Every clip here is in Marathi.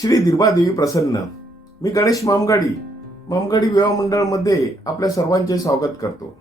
श्री देवी प्रसन्न. मी गणेश मामगाडी मामगाडी विवाह मंडळमध्ये आपल्या सर्वांचे स्वागत करतो.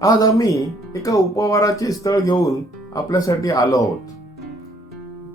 आज आम्ही एका उपवाराचे स्थळ घेऊन आपल्यासाठी आलो आहोत.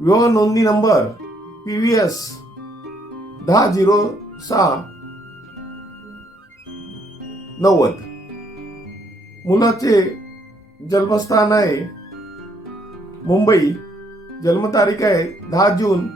विवाह नोंदणी नंबर पी व्ही एस दहा झिरो सहा नव्वद. मुलाचे जन्मस्थान आहे मुंबई. जन्मतारीख आहे दहा जून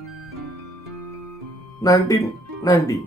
नाईन्टीन नाईन्टी.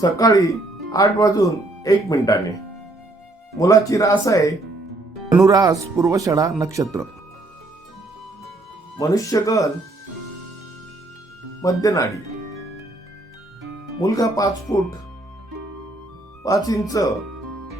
सकाळी आठ वाजून एक मिनिटाने. मुलाची रास आहे अनुरास पूर्वषणा नक्षत्र. मनुष्यगण मध्यनाडी. मुलगा पाच फूट पाच इंच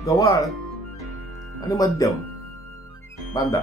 गवाळ आणि मध्यम बांधा.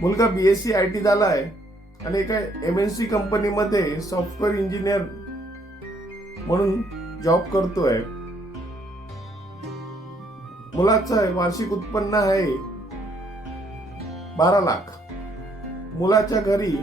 मुलगा बीएससी आय टी झालाय. आणि एका एम एन सी कंपनीमध्ये सॉफ्टवेअर इंजिनियर म्हणून जॉब करतोय. मुलाचं वार्षिक उत्पन्न आहे बारा लाख. मुलाच्या घरी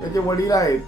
त्याचे वडील आहेत.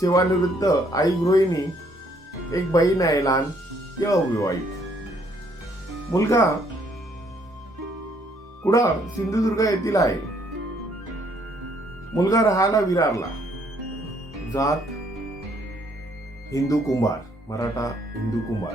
सेवानिवृत्त आई गृहिणी एक बहीण आहे लहान ती अविवाहित. मुलगा कुडाळ सिंधुदुर्ग येथील आहे. मुलगा राहायला विरारला. जात हिंदू कुंभार मराठा हिंदू कुंभार.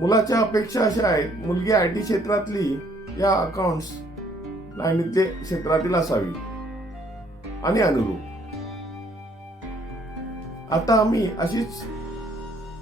मुलाच्या अपेक्षा अशा आहेत मुलगी आय टी क्षेत्रातली या अकाउंट्स लाईनीतले क्षेत्रातील असावी. आणि अनुरूप. आता आम्ही अशीच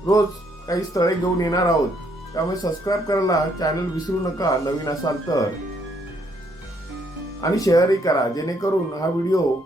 रोज काही स्थळे घेऊन येणार आहोत. त्यामुळे सबस्क्राईब करायला चॅनल विसरू नका नवीन असाल तर. आणि शेअरही करा जेणेकरून हा व्हिडिओ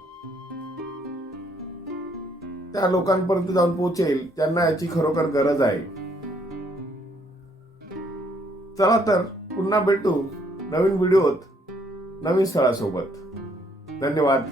त्या लोकांपर्यंत जाऊन पोहोचेल त्यांना याची खरोखर गरज आहे. चला तर पुन्हा भेटू नवीन व्हिडिओत नवीन स्थळासोबत. धन्यवाद.